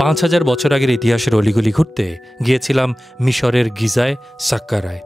পাঁচ হাজার বছর আগের ইতিহাসের অলিগুলি ঘুরতে গিয়েছিলাম মিশরের গিজায় সাক্কারায়।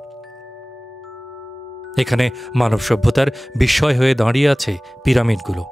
এখানে মানব সভ্যতার বিস্ময় হয়ে দাঁড়িয়ে আছে পিরামিডগুলো।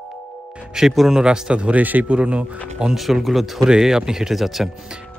সেই পুরনো রাস্তা ধরে, সেই পুরনো অঞ্চলগুলো ধরে আপনি হেঁটে যাচ্ছেন।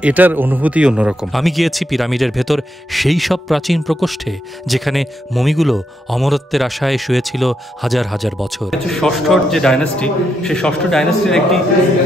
এটার অনুভূতি অন্যরকম। আমি গিয়েছি পিরামিডের ভেতর সেই সব প্রাচীন প্রকোষ্ঠে, যেখানে মমিগুলো অমরত্বের আশায় শুয়েছিল হাজার হাজার বছর। ষষ্ঠর যে ডাইনাস্টি, সেই ষষ্ঠ ডাইনাস্টির একটি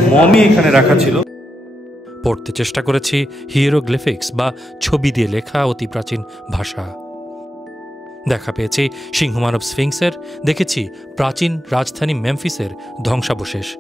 মমি এখানে রাখা ছিল। পড়তে চেষ্টা করেছি হিয়েরোগ্লিফিক্স বা ছবি দিয়ে লেখা অতি প্রাচীন ভাষা। দেখা পেয়েছি সিংহমানব স্ফিংসের দেখেছি প্রাচীন রাজধানী মেমফিসের ধ্বংসাবশেষ।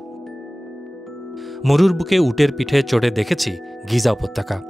মরুর বুকে উটের পিঠে চড়ে দেখেছি গিজা উপত্যকা।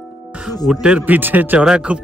উটের পিঠে চড়া খুব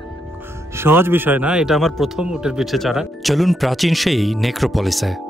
সহজ বিষয় না এটা আমার প্রথম উটের পিঠে চড়া। চলুন প্রাচীন সেই নেক্রোপলিসে।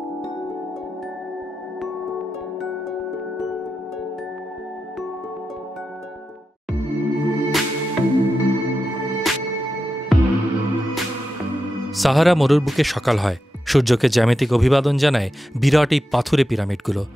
সাহারা মরুর বুকে সকাল হয়। সূর্যকে জ্যামিতিক অভিবাদন জানায় বিরাট এই পাথুরে পিরামিডগুলো।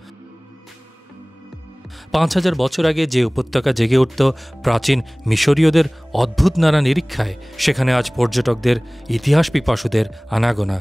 পাঁচ হাজার বছর আগে যে উপত্যকা জেগে উঠত, প্রাচীন মিশরীয়দের অদ্ভুত নানা নিরীক্ষায় সেখানে আজ পর্যটকদের, ইতিহাস পিপাসুদের আনাগোনা।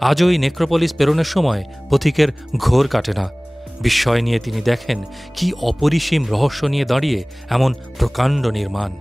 আজ ওই নেক্রোপলিস পেরোনোর সময় পথিকের ঘোর কাটে না। বিস্ময় নিয়ে তিনি দেখেন কি অপরিসীম রহস্য নিয়ে দাঁড়িয়ে এমন প্রকাণ্ড নির্মাণ।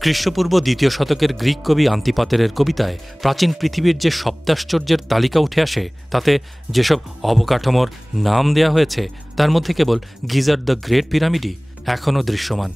খ্রিস্টপূর্ব দ্বিতীয় শতকের গ্রিক কবি আন্তিপাতেরের কবিতায় প্রাচীন পৃথিবীর যে সপ্তাশ্চর্যের তালিকা উঠে আসে, তাতে যেসব অবকাঠামোর নাম দেয়া হয়েছে, তার মধ্যে কেবল গিজার দ্য গ্রেট পিরামিডই এখনও দৃশ্যমান।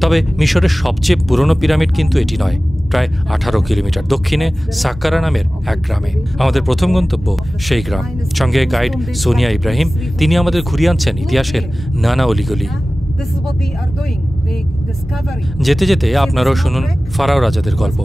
তবে মিশরের সবচেয়ে পুরনো পিরামিড কিন্তু এটি নয়। প্রায় আঠারো কিলোমিটার দক্ষিণে সাক্কারা নামের এক গ্রামে আমাদের প্রথম গন্তব্য সেই গ্রাম সঙ্গে গাইড সোনিয়া ইব্রাহিম, তিনি আমাদের ঘুরিয়ে আনছেন ইতিহাসের নানা অলিগলি. যেতে যেতে আপনারাও শুনুন ফারাও রাজাদের গল্প?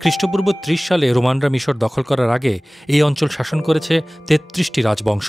খ্রিস্টপূর্ব ত্রিশ সালে রোমানরা মিশর দখল করার আগে এই অঞ্চল শাসন করেছে তেত্রিশটি রাজবংশ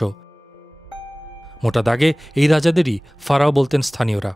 মোটা দাগে এই রাজাদেরই ফারাও বলতেন স্থানীয়রা।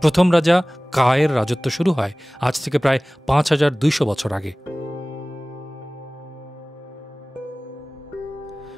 প্রথম রাজা কায়ের রাজত্ব শুরু হয় আজ থেকে প্রায় পাঁচ হাজার দুইশো বছর আগে।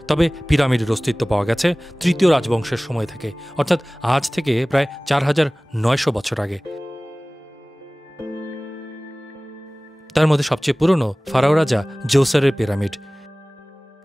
তবে পিরামিডের অস্তিত্ব পাওয়া গেছে তৃতীয় রাজবংশের সময় থেকে, অর্থাৎ আজ থেকে প্রায় চার হাজার নয়শো বছর আগে। তার মধ্যে সবচেয়ে পুরনো ফারাও রাজা জোসারের পিরামিড,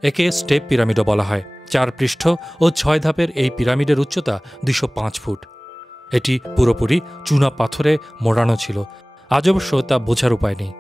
একে স্টেপ পিরামিডও বলা হয়। চার পৃষ্ঠ ও ছয় ধাপের এই পিরামিডের উচ্চতা দুশো পাঁচ ফুট। এটি পুরোপুরি চুনা পাথরে মোড়ানো ছিল। আজ অবশ্য তা বোঝার উপায় নেই।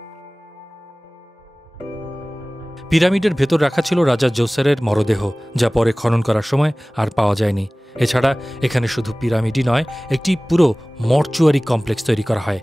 পিরামিডের ভেতর রাখা ছিল রাজা জোসারের মরদেহ, যা পরে খনন করার সময় আর পাওয়া যায়নি। এছাড়া এখানে শুধু পিরামিডই নয়, একটি পুরো মর্চুয়ারি কমপ্লেক্স তৈরি করা হয়।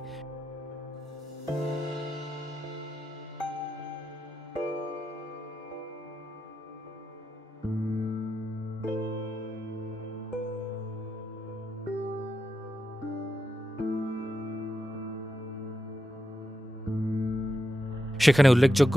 সেখানে উল্লেখযোগ্য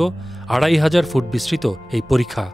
আড়াই হাজার ফুট বিস্তৃত এই পরীক্ষা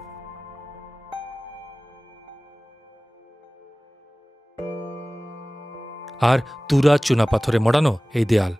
আর তুরা চুনাপাথরে মোড়ানো এই দেয়াল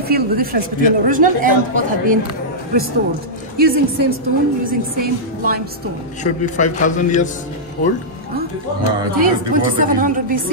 Feel the difference between original and what had been restored. Using same stone, using same limestone. should be 5,000 years old. It is 2700 BC.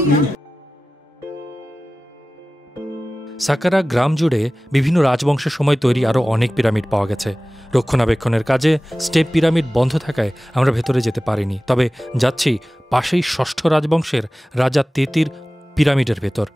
Saqqara গ্রাম জুড়ে বিভিন্ন রাজবংশের সময় তৈরি আরও অনেক পিরামিড পাওয়া গেছে। রক্ষণাবেক্ষণের কাজে স্টেপ পিরামিড বন্ধ থাকায় আমরা ভেতরে যেতে পারিনি। তবে যাচ্ছি পাশেই ষষ্ঠ রাজবংশের রাজা তেতির পিরামিডের ভেতর।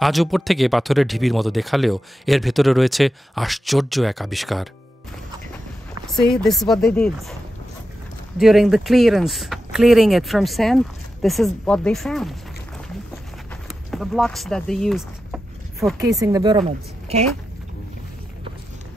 আজ উপর থেকে পাথরের ঢিবির মতো দেখালেও এর ভেতরে রয়েছে আশ্চর্য এক আবিষ্কার। See, this is what they did. During the clearance, clearing it from sand. This is what they found. The blocks that they used for casing the pyramid. Okay?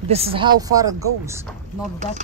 This is how far it goes, not that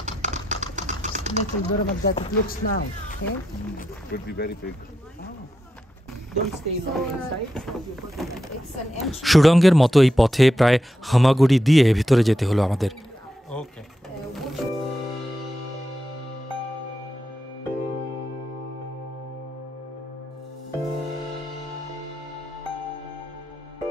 little pyramid that it looks now. Okay? Would be very big. It's সুড়ঙ্গের মতো এই পথে প্রায় হামাগুড়ি দিয়ে ভেতরে যেতে হলো আমাদের ওকে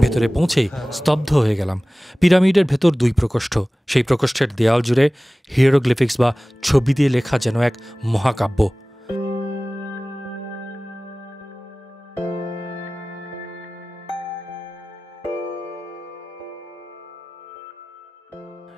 ভেতরে পৌঁছেই স্তব্ধ হয়ে গেলাম। পিরামিডের ভেতর দুই প্রকোষ্ঠ, সেই প্রকোষ্ঠের দেয়াল জুড়ে হিয়েরোগ্লিফিক্স বা ছবি দিয়ে লেখা যেন এক মহাকাব্য।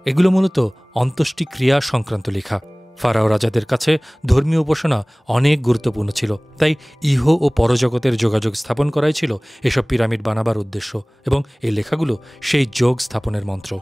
এগুলো মূলত অন্ত্যেষ্টি ক্রিয়া সংক্রান্ত লেখা। ফারাও রাজাদের কাছে ধর্মীয় উপাসনা অনেক গুরুত্বপূর্ণ ছিল, তাই ইহ ও পরজগতের যোগাযোগ স্থাপন করাই ছিল এসব পিরামিড বানাবার উদ্দেশ্য এবং এই লেখাগুলো সেই যোগ স্থাপনের মন্ত্র।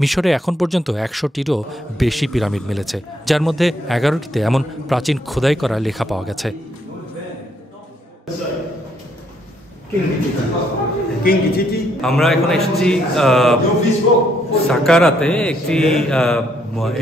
মিশরে এখন পর্যন্ত একশোটিরও বেশি পিরামিড মিলেছে, যার মধ্যে এগারোটিতে এমন প্রাচীন খোদাই করা লেখা পাওয়া গেছে। আমরা এখন এসেছি সাকারাতে, একটি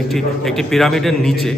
একটি একটি পিরামিডের নিচে।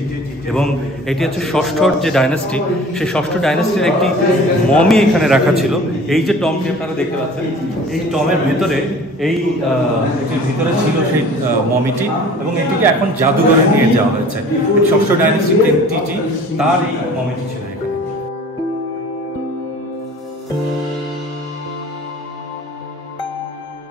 এবং এটি হচ্ছে ষষ্ঠর যে ডাইনাস্টি, সেই ষষ্ঠ ডাইনাস্টির একটি মমি এখানে রাখা ছিল। এই যে টমটি আপনারা দেখতে পাচ্ছেন, এই টমের ভেতরে, এই এটির ভিতরে ছিল সেই মমিটি এবং এটিকে এখন জাদুঘরে নিয়ে যাওয়া হয়েছে। ষষ্ঠ ডাইনাস্টির টিটি তার এই মমিটি ছিল।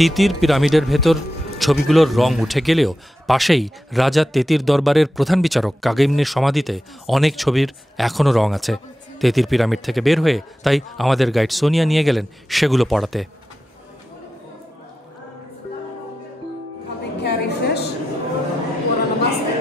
তিতির পিরামিডের ভেতর ছবিগুলোর রং উঠে গেলেও পাশেই রাজা তেতির দরবারের প্রধান বিচারক কাগিমনির সমাধিতে অনেক ছবির এখনও রং আছে তেতির পিরামিড থেকে বের হয়ে তাই আমাদের গাইড সোনিয়া নিয়ে গেলেন সেগুলো পড়াতে.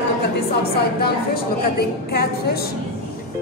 Look at this upside down fish. Look at the catfish.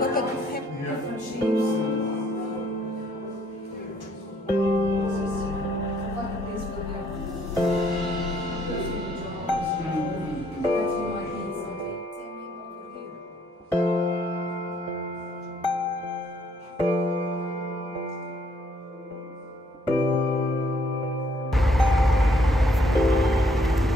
Look at the shapes.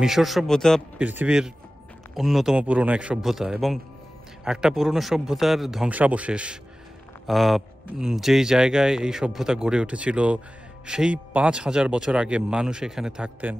মিশর সভ্যতা পৃথিবীর অন্যতম পুরনো এক সভ্যতা এবং একটা পুরনো সভ্যতার ধ্বংসাবশেষ যেই জায়গায় এই সভ্যতা গড়ে উঠেছিল, সেই পাঁচ হাজার বছর আগে মানুষ এখানে থাকতেন।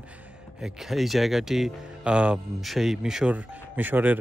এই জায়গাটি সেই মিশর, মিশরের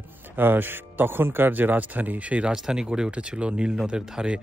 তখনকার যে রাজধানী, সেই রাজধানী গড়ে উঠেছিল নীল নদের ধারে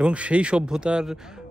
এবং সেই সভ্যতার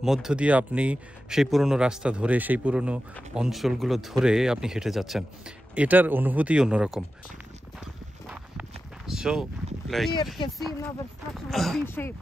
মধ্য দিয়ে আপনি সেই পুরনো রাস্তা ধরে, সেই পুরনো অঞ্চলগুলো ধরে আপনি হেঁটে যাচ্ছেন। এটার অনুভূতি অন্যরকম so like Here you can see another structure of V shape.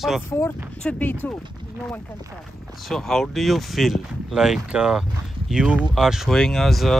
So- But four should be two. No one can tell. So, how do you feel? Like uh, you are showing us a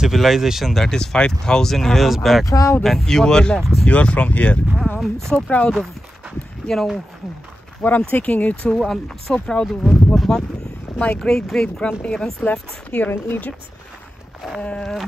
civilization that is five thousand I- years I'm- I'm back, proud of and you what are they left. you are from here. I'm so proud of, you know, what I'm taking you to. I'm so proud of what, what, what my great great grandparents left here in Egypt. Uh,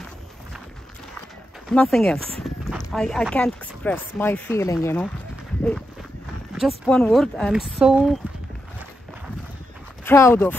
nothing else. I, I can't express my feeling, you know. Uh, Just one word, I'm so proud of.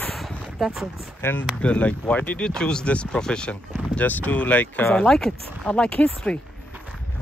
That's it. And uh, like, why did you choose this profession? Just to like? 'Cause I Uh, like it. I like history.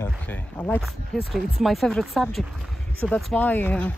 okay. I like history. It's my favorite subject. So that's why uh,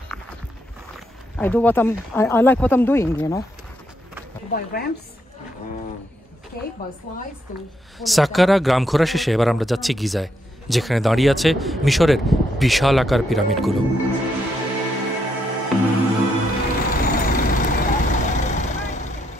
I do what I'm. I, I like what I'm doing. You know. By ramps. Okay, by slides to. Saqqara গ্রাম ঘোরা শেষে এবার আমরা যাচ্ছি গিজায়, যেখানে দাঁড়িয়ে আছে মিশরের বিশাল আকার পিরামিডগুলো।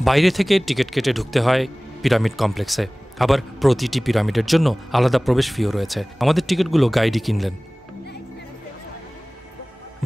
বাইরে থেকে টিকিট কেটে ঢুকতে হয় পিরামিড কমপ্লেক্সে। আবার প্রতিটি পিরামিডের জন্য আলাদা প্রবেশ ফিও রয়েছে। আমাদের টিকিটগুলো গাইডই কিনলেন।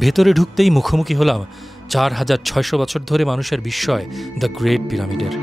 ভেতরে ঢুকতেই মুখোমুখি হলাম চার হাজার ছয়শো বছর ধরে মানুষের বিস্ময় দ্য গ্রেট পিরামিডের।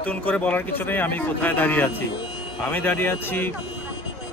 নতুন করে বলার কিছু নেই, আমি কোথায় দাঁড়িয়ে আছি? আমি দাঁড়িয়ে আছি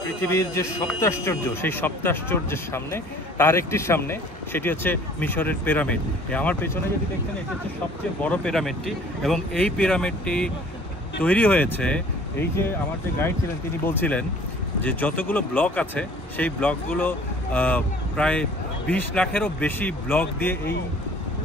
পৃথিবীর যে সপ্তাশ্চর্য, সেই সপ্তাশ্চর্যের সামনে, তার একটির সামনে, সেটি হচ্ছে মিশরের পিরামিড। আমার পেছনে যদি দেখছেন এটি হচ্ছে সবচেয়ে বড় পিরামিডটি, এবং এই পিরামিডটি তৈরি হয়েছে, এই যে আমার যে গাইড ছিলেন, তিনি বলছিলেন যে যতগুলো ব্লক আছে, সেই ব্লকগুলো প্রায় বিশ লাখেরও বেশি ব্লক দিয়ে এই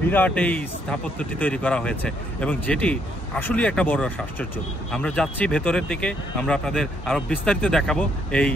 বিরাট এই স্থাপত্যটি তৈরি করা হয়েছে। এবং যেটি আসলেই একটা বড় আশ্চর্য। আমরা যাচ্ছি ভেতরের দিকে, আমরা আপনাদের আরও বিস্তারিত দেখাবো এই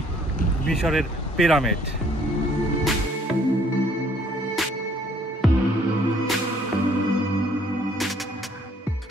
মিশরের পিরামিড।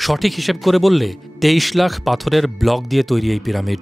সঠিক হিসেব করে বললে, তেইশ লাখ পাথরের ব্লক দিয়ে তৈরি এই পিরামিড।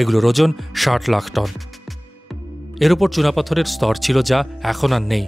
এগুলোর ওজন ষাট লাখ টন। এর উপর চুনাপাথরের স্তর ছিল যা এখন আর নেই।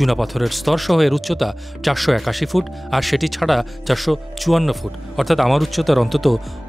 চুনাপাথরের স্তর সহ এর উচ্চতা চারশো একাশি ফুট আর সেটি ছাড়া চারশো চুয়ান্ন ফুট। অর্থাৎ আমার উচ্চতার অন্তত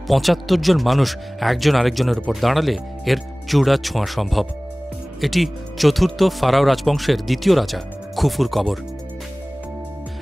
পঁচাত্তর জন মানুষ একজন আরেকজনের উপর দাঁড়ালে এর চূড়া ছোঁয়া সম্ভব। এটি চতুর্থ ফারাও রাজবংশের দ্বিতীয় রাজা, খুফুর কবর।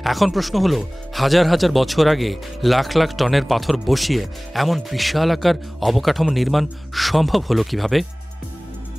এখন প্রশ্ন হলো, হাজার হাজার বছর আগে লাখ লাখ টনের পাথর বসিয়ে এমন বিশাল আকার অবকাঠামো নির্মাণ সম্ভব হলো কীভাবে?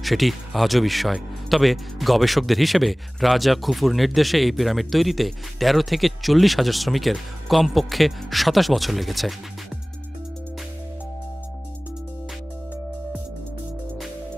সেটি আজও বিস্ময়। তবে গবেষকদের হিসেবে রাজা খুফুর নির্দেশে এই পিরামিড তৈরিতে তেরো থেকে চল্লিশ হাজার শ্রমিকের কমপক্ষে সাতাশ বছর লেগেছে।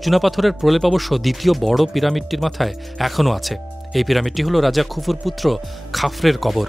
চুনাপাথরের প্রলেপ অবশ্য দ্বিতীয় বড় পিরামিডটির মাথায় এখনও আছে। এই পিরামিডটি হল রাজা খুফুর পুত্র খাফরের কবর।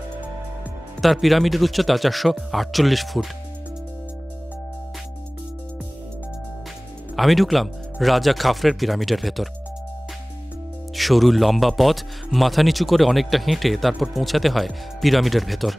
তার পিরামিডের উচ্চতা চারশো আটচল্লিশ ফুট। আমি ঢুকলাম রাজা খাফরের পিরামিডের ভেতর। সরু লম্বা পথ, মাথা নিচু করে অনেকটা হেঁটে তারপর পৌঁছাতে হয় পিরামিডের ভেতর।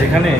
যেখানে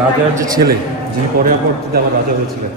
রাজার যে ছেলে, যিনি পরে পরবর্তীতে আবার রাজা হয়েছিলেন,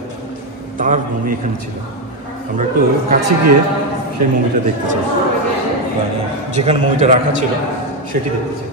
তার মমি এখানে ছিল। আমরা একটু কাছে গিয়ে সেই মমিটা দেখতে চাই। মানে যেখানে মমিটা রাখা ছিল, সেটি দেখতে চাই।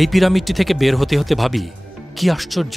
এই পিরামিডটি থেকে বের হতে হতে ভাবি, কি আশ্চর্য,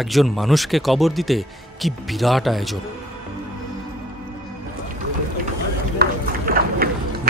একজন মানুষকে কবর দিতে কি বিরাট আয়োজন।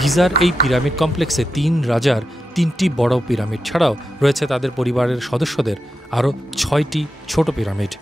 গিজার এই পিরামিড কমপ্লেক্সে তিন রাজার তিনটি বড় পিরামিড ছাড়াও রয়েছে তাদের পরিবারের সদস্যদের আরও ছয়টি ছোট পিরামিড।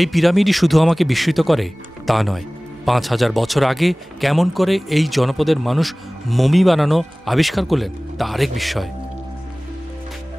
এই পিরামিডই শুধু আমাকে বিস্মিত করে, তা নয় পাঁচ হাজার বছর আগে কেমন করে এই জনপদের মানুষ মমি বানানো আবিষ্কার করলেন, তা আরেক বিস্ময়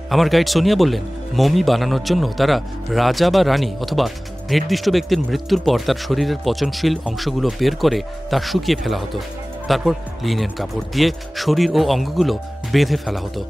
আমার গাইড সোনিয়া বললেন, মমি বানানোর জন্য তারা রাজা বা রানী অথবা নির্দিষ্ট ব্যক্তির মৃত্যুর পর তার শরীরের পচনশীল অংশগুলো বের করে তা শুকিয়ে ফেলা হতো। তারপর লিনেন কাপড় দিয়ে শরীর ও অঙ্গগুলো বেঁধে ফেলা হতো।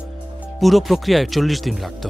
পুরো প্রক্রিয়ায় চল্লিশ দিন লাগত।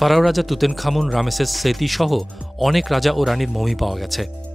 ফারাও রাজা তুতেন খামুন রামেসেস সেতি সহ অনেক রাজা ও রানীর মমি পাওয়া গেছে।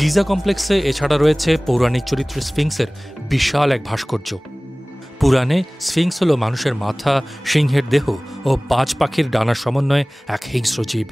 গিজা কমপ্লেক্সে এছাড়া রয়েছে পৌরাণিক চরিত্র স্ফিংসের বিশাল এক ভাস্কর্য। পুরাণে স্ফিংস হল মানুষের মাথা, সিংহের দেহ ও পাঁচ পাখির ডানার সমন্বয়ে এক হিংস্র জীব।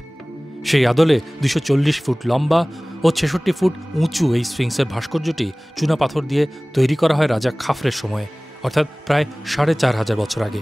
সেই আদলে দুশো ফুট লম্বা ও ছেষট্টি ফুট উঁচু এই স্ফিংসের ভাস্কর্যটি চুনাপাথর দিয়ে তৈরি করা হয় রাজা খাফরের সময়ে, অর্থাৎ প্রায় সাড়ে চার হাজার বছর আগে।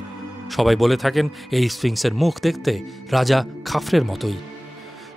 সবাই বলে থাকেন, এই স্ফিংসের মুখ দেখতে রাজা খাফরের মতোই।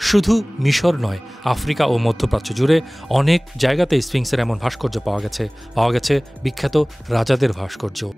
শুধু মিশর নয়, আফ্রিকা ও মধ্যপ্রাচ্য জুড়ে অনেক জায়গাতে স্ফিংসের এমন ভাস্কর্য পাওয়া গেছে। পাওয়া গেছে বিখ্যাত রাজাদের ভাস্কর্য।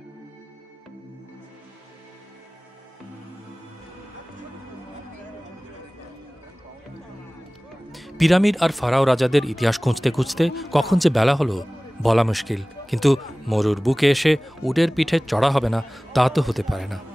পিরামিড আর ফারাও রাজাদের ইতিহাস খুঁজতে খুঁজতে কখন যে বেলা হলো, বলা মুশকিল। কিন্তু মরুর বুকে এসে উটের পিঠে চড়া হবে না, তা তো হতে পারে না।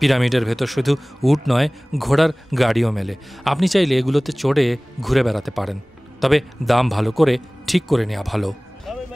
পিরামিডের ভেতর শুধু উট নয়, ঘোড়ার গাড়িও মেলে। আপনি চাইলে এগুলোতে চড়ে ঘুরে বেড়াতে পারেন। তবে দাম ভালো করে ঠিক করে নেওয়া ভালো।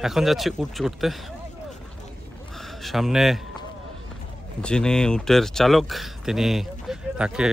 এখন যাচ্ছি উট চড়তে। সামনে যিনি উটের চালক, তিনি তাকে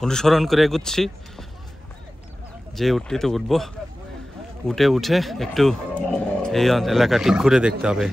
অনুসরণ করে এগুচ্ছি। যে উটটিতে উঠবো উঠে উঠে একটু এই এলাকাটি ঘুরে দেখতে হবে।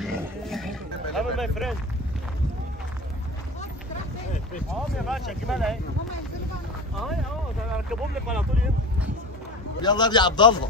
يلا دي عبد الله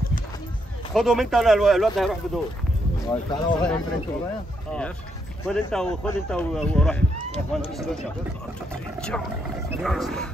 خدهم انت ولا الو- الواد هيروح بدور تعالى ورايا انت انت ورايا خد انت وخد انت وروح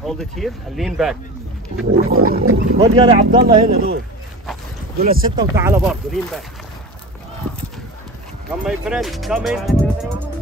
Hold it here and lean back. خد يلا يا عبد الله هنا دول. دول الستة وتعالى برضه lean back. Come my friend, come in.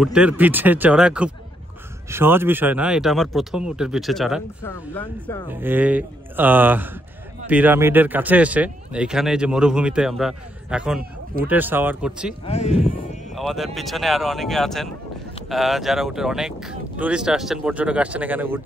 উটের পিঠে চড়া খুব সহজ বিষয় না, এটা আমার প্রথম উটের পিঠে চড়া। এই পিরামিডের কাছে এসে এইখানে যে মরুভূমিতে আমরা এখন উটের সাওয়ার করছি। আমাদের পিছনে আরও অনেকে আছেন যারা উটের অনেক টুরিস্ট আসছেন, পর্যটক আসছেন, এখানে উট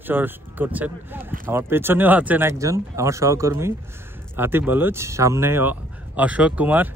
করছেন। আমার পেছনেও আছেন একজন, আমার সহকর্মী আতিফ বলোচ, সামনে অশোক কুমার।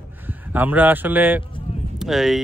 আমরা আসলে এই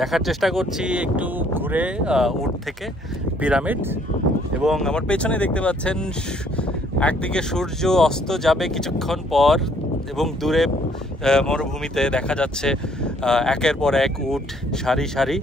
দেখার চেষ্টা করছি একটু ঘুরে উট থেকে পিরামিড। এবং আমার পেছনে দেখতে পাচ্ছেন একদিকে সূর্য অস্ত যাবে কিছুক্ষণ পর এবং দূরে মরুভূমিতে দেখা যাচ্ছে একের পর এক উট সারি সারি।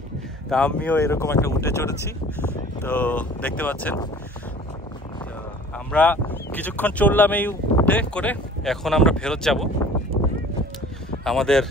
তা আমিও এরকম একটা উঠে চড়েছি। তো দেখতে পাচ্ছেন আমরা কিছুক্ষণ চললাম এই উঠে করে, এখন আমরা ফেরত যাব। আমাদের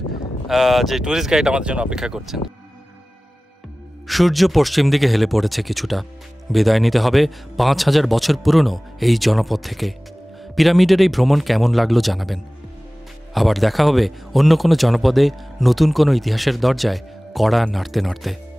যে ট্যুরিস্ট গাইড আমাদের জন্য অপেক্ষা করছেন। সূর্য পশ্চিম দিকে হেলে পড়েছে কিছুটা। বিদায় নিতে হবে পাঁচ হাজার বছর পুরনো এই জনপদ থেকে। পিরামিডের এই ভ্রমণ কেমন লাগল জানাবেন। আবার দেখা হবে অন্য কোনো জনপদে নতুন কোনো ইতিহাসের দরজায় কড়া নাড়তে নাড়তে।